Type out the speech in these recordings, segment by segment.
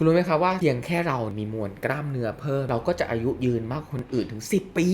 คุณรู้ไหมครับว่าเพียงแค่เรามีมวลกล้ามเนื้อเพิ่ม เราก็จะอายุยืนมากคนอื่นถึง 10 ปี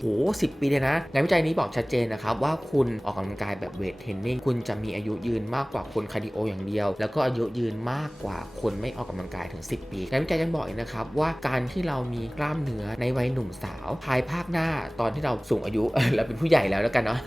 โอ้โหสิปีเลยนะ งานวิจัยนี้บอกชัดเจนนะครับว่าคุณออกกำลังกายแบบเวทเทรนนิ่งคุณจะมีอายุยืนมากกว่าคนคาร์ดิโออย่างเดียว แล้วก็อายุยืนมากกว่าคนไม่ออกกำลังกายถึง 10 ปี งานวิจัยยังบอกอีกนะครับว่าการที่เรามีกล้ามเนื้อในวัยหนุ่มสาวภายภาคหน้าตอนที่เราสูงอายุเราเป็นผู้ใหญ่แล้วแล้วกันเนาะ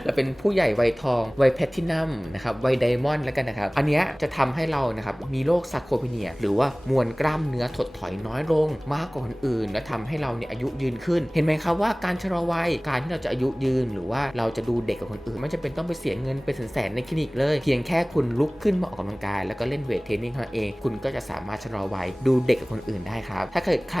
เราเป็นผู้ใหญ่วัยทองวัยแพทินัมนะครับวัยไดมอนด์แล้วกันนะครับ อันเนี้ยจะทำให้เรานะครับมีโรคซาร์โคพีเนีย หรือว่ามวลกล้ามเนื้อถดถอยน้อยลงมากกว่าคนอื่น และทำให้เราเนี่ยอายุยืนขึ้น เห็นไหมครับว่าการชะลอวัยการที่เราจะอายุยืนหรือว่าเราจะดูเด็กกว่าคนอื่นไม่จำเป็นต้องไปเสียเงินเป็นแสนๆในคลินิกเลย เพียงแค่คุณลุกขึ้นมาออกกำลังกาย แล้วก็เล่นเวทเทรนนิ่งเท่านั้นเอง คุณก็จะสามารถชะลอวัยดูเด็กกับคนอื่นได้ครับถ้าเกิดใคร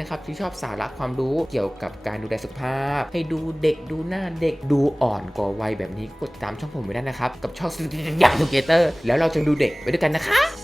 นะครับที่ชอบสาระความรู้เกี่ยวกับการดูแลสุขภาพ ให้ดูเด็กดูหน้าเด็กดูอ่อนกว่าวัยแบบนี้กดตามช่องผมไว้ได้นะครับกับช่องสยามทูเกเตอร์แล้วเราจะดูเด็กไปด้วยกันนะคะ